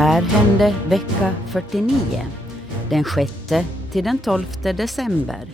här hände vecka 49, den 6 till den 12 december.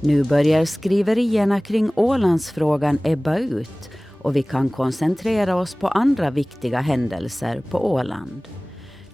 Nu börjar skriverierna kring Ålandsfrågan ebba ut och vi kan koncentrera oss på andra viktiga händelser på Åland.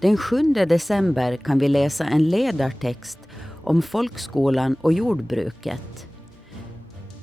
Den 7 december kan vi läsa en ledartext om folkskolan och jordbruket.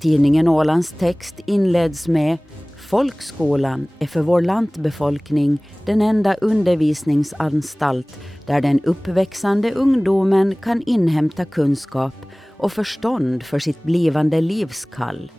Tidningen Ålands text inleds med Folkskolan är för vår lantbefolkning den enda undervisningsanstalt där den uppväxande ungdomen kan inhämta kunskap och förstånd för sitt blivande livskall.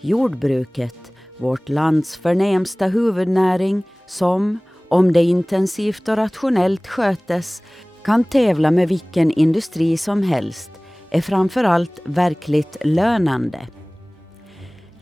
Jordbruket, vårt lands förnämsta huvudnäring som, om det intensivt och rationellt skötes, kan tävla med vilken industri som helst, är framför allt verkligt lönande.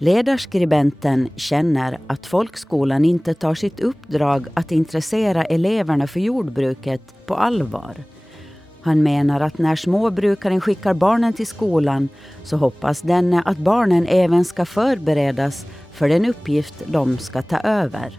Ledarskribenten känner att folkskolan inte tar sitt uppdrag att intressera eleverna för jordbruket på allvar. Han menar att när småbrukaren skickar barnen till skolan så hoppas denne att barnen även ska förberedas för den uppgift de ska ta över.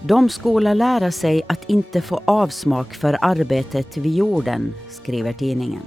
De skola lära sig att inte få avsmak för arbetet vid jorden, skriver tidningen.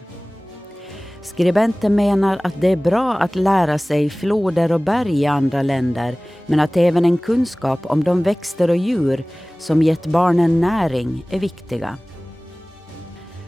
Skribenten menar att det är bra att lära sig floder och berg i andra länder men att även en kunskap om de växter och djur som gett barnen näring är viktiga.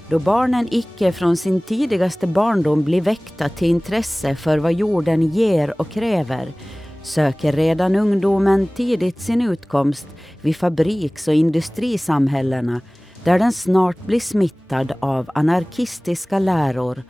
Då barnen icke från sin tidigaste barndom blir väckta till intresse för vad jorden ger och kräver söker redan ungdomen tidigt sin utkomst vid fabriks och industrisamhällena där den snart blir smittad av anarkistiska läror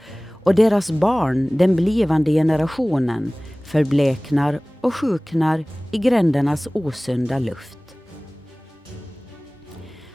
och deras barn, den blivande generationen, förbleknar och sjuknar i grändernas osunda luft.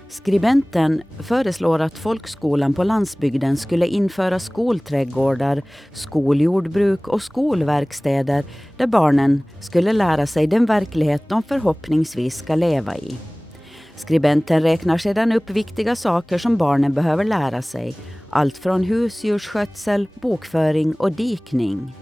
Skribenten föreslår att folkskolan på landsbygden skulle införa skolträdgårdar, skoljordbruk och skolverkstäder där barnen skulle lära sig den verklighet de förhoppningsvis ska leva i. Skribenten räknar sedan upp viktiga saker som barnen behöver lära sig. Allt från husdjursskötsel, bokföring och dikning.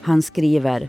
Han skriver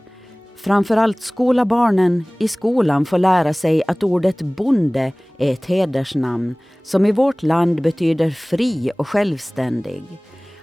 Framförallt skola barnen i skolan få lära sig att ordet bonde är ett hedersnamn som i vårt land betyder fri och självständig.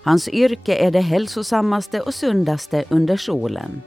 Hans yrke är det hälsosammaste och sundaste under solen.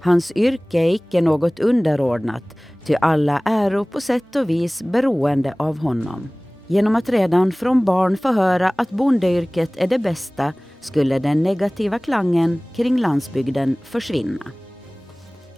Hans yrke är icke något underordnat, ty alla äro på sätt och vis beroende av honom. Genom att redan från barn få höra att bondeyrket är det bästa skulle den negativa klangen kring landsbygden försvinna.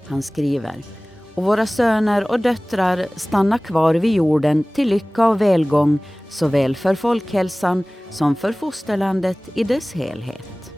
Han skriver och våra söner och döttrar stannar kvar vid jorden till lycka och välgång såväl för folkhälsan som för fosterlandet i dess helhet.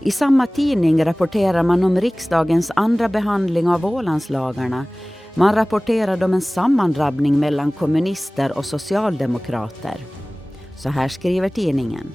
I samma tidning rapporterar man om riksdagens andra behandling av Ålandslagarna. Man rapporterade om en sammandrabbning mellan kommunister och socialdemokrater. Så här skriver tidningen.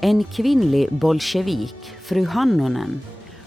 En kvinnlig bolsjevik, fru Hannonen,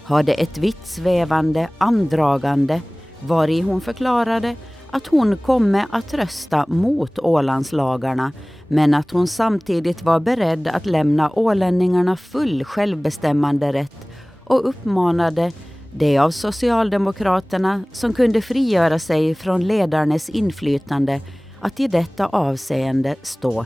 hade ett vittsvävande andragande vari hon förklarade att hon komme att rösta mot Ålandslagarna men att hon samtidigt var beredd att lämna ålänningarna full självbestämmanderätt och uppmanade det av Socialdemokraterna som kunde frigöra sig från ledarnes inflytande att i detta avseende stå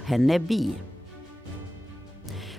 henne bi.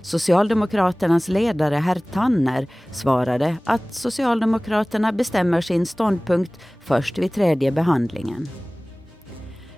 Socialdemokraternas ledare herr Tanner svarade att Socialdemokraterna bestämmer sin ståndpunkt först vid tredje behandlingen.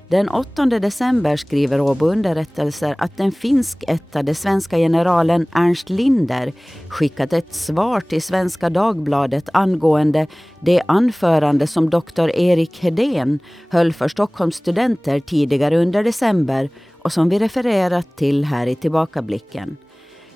Den 8 december skriver Åbo underrättelser att den finskättade svenska generalen Ernst Linder skickat ett svar till Svenska Dagbladet angående det anförande som doktor Erik Hedén höll för Stockholms studenter tidigare under december och som vi refererat till här i tillbakablicken.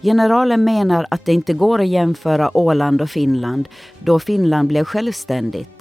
Generalen menar att det inte går att jämföra Åland och Finland då Finland blev självständigt.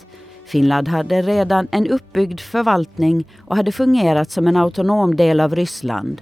Finland hade redan en uppbyggd förvaltning och hade fungerat som en autonom del av Ryssland.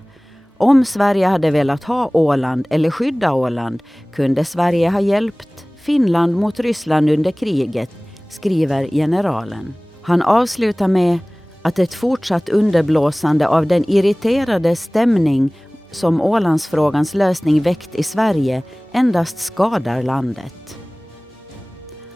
Om Sverige hade velat ha Åland eller skydda Åland kunde Sverige ha hjälpt Finland mot Ryssland under kriget, skriver generalen. Han avslutar med att ett fortsatt underblåsande av den irriterade stämning som Ålandsfrågans lösning väckt i Sverige endast skadar landet.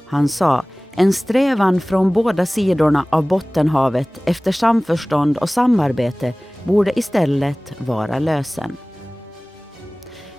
Han sa en strävan från båda sidorna av Bottenhavet efter samförstånd och samarbete borde istället vara lösen.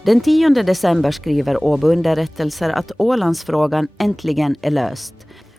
Den 10 december skriver Åbo underrättelser att Ålandsfrågan äntligen är löst.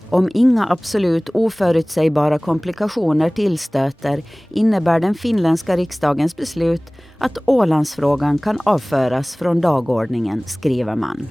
Om inga absolut oförutsägbara komplikationer tillstöter innebär den finländska riksdagens beslut att Ålandsfrågan kan avföras från dagordningen, skriver man.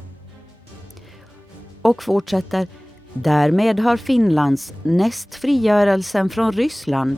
Och fortsätter. Därmed har Finlands näst frigörelsen från Ryssland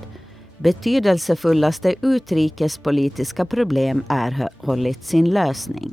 betydelsefullaste utrikespolitiska problem erhållit sin lösning.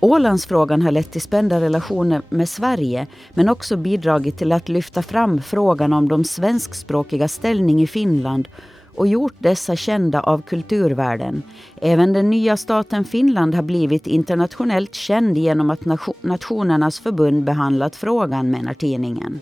Ålandsfrågan har lett till spända relationer med Sverige men också bidragit till att lyfta fram frågan om de svenskspråkiga ställning i Finland och gjort dessa kända av kulturvärlden. Även den nya staten Finland har blivit internationellt känd genom att Nationernas förbund behandlat frågan, menar tidningen.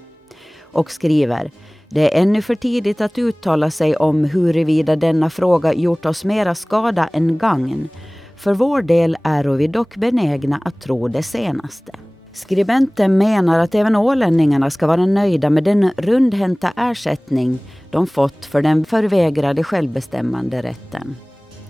Och skriver det är ännu för tidigt att uttala sig om huruvida denna fråga gjort oss mera skada än gagn. För vår del är vi dock benägna att tro det senaste. Skribenten menar att även ålänningarna ska vara nöjda med den rundhänta ersättning de fått för den förvägrade självbestämmande rätten.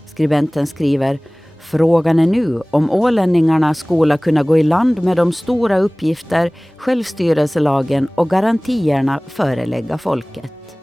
Skribenten skriver Frågan är nu om ålänningarna skola kunna gå i land med de stora uppgifter självstyrelselagen och garantierna förelägga folket.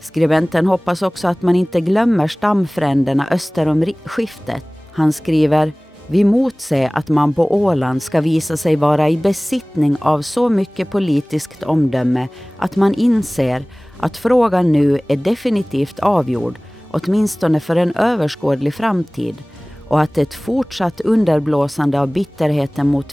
Skribenten hoppas också att man inte glömmer stamfränderna öster om skiftet. Han skriver vi motser att man på Åland ska visa sig vara i besittning av så mycket politiskt omdöme att man inser att frågan nu är definitivt avgjord, åtminstone för en överskådlig framtid och att ett fortsatt underblåsande av bitterheten mot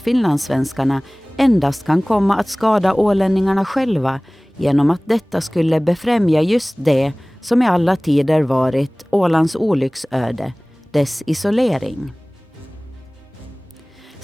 finlandssvenskarna endast kan komma att skada ålänningarna själva genom att detta skulle befrämja just det som i alla tider varit Ålands olycksöde, dess isolering.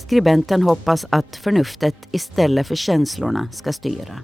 Skribenten hoppas att förnuftet istället för känslorna ska styra.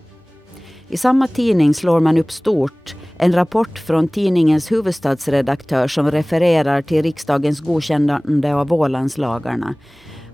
I samma tidning slår man upp stort en rapport från tidningens huvudstadsredaktör som refererar till riksdagens godkännande av Ålandslagarna.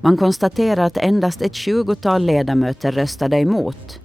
Man konstaterar att endast ett tjugotal ledamöter röstade emot.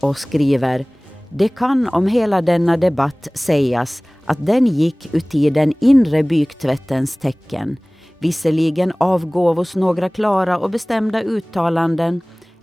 Och skriver det kan om hela denna debatt sägas att den gick uti den inre byktvättens tecken. Visserligen avgåvos några klara och bestämda uttalanden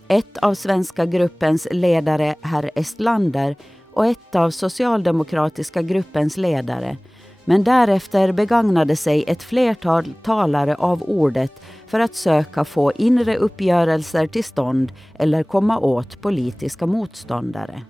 ett av svenska gruppens ledare, herr Estlander, och ett av socialdemokratiska gruppens ledare. Men därefter begagnade sig ett flertal talare av ordet för att söka få inre uppgörelser till stånd eller komma åt politiska motståndare.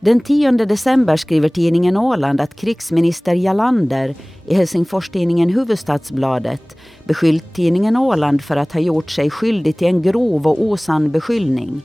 Den 10 december skriver tidningen Åland att krigsminister Jalander i Helsingfors-tidningen Huvudstadsbladet beskyllt tidningen Åland för att ha gjort sig skyldig till en grov och osann beskyllning.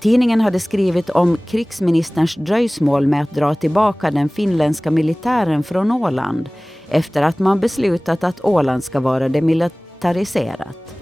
Tidningen hade skrivit om krigsministerns dröjsmål med att dra tillbaka den finländska militären från Åland efter att man beslutat att Åland ska vara demilitariserat.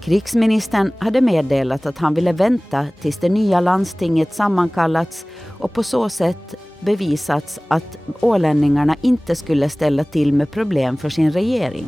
Krigsministern hade meddelat att han ville vänta tills det nya landstinget sammankallats och på så sätt bevisats att ålänningarna inte skulle ställa till med problem för sin regering.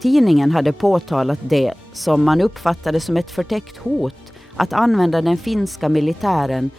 Tidningen hade påtalat det som man uppfattade som ett förtäckt hot att använda den finska militären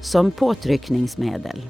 som påtryckningsmedel.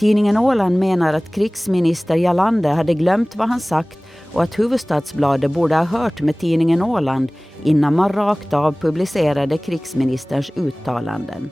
Tidningen Åland menar att krigsminister Jalander hade glömt vad han sagt och att Huvudstadsbladet borde ha hört med tidningen Åland innan man rakt av publicerade krigsministerns uttalanden.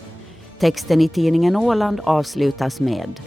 Texten i tidningen Åland avslutas med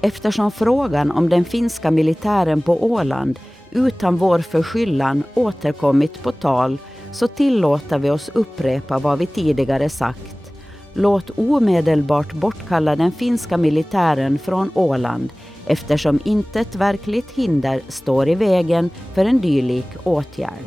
Eftersom frågan om den finska militären på Åland utan vår förskyllan återkommit på tal så tillåter vi oss upprepa vad vi tidigare sagt. Låt omedelbart bortkalla den finska militären från Åland eftersom intet verkligt hinder står i vägen för en dylik åtgärd.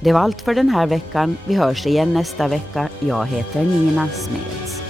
Det var allt för den här veckan. Vi hörs igen nästa vecka. Jag heter Nina Smeds.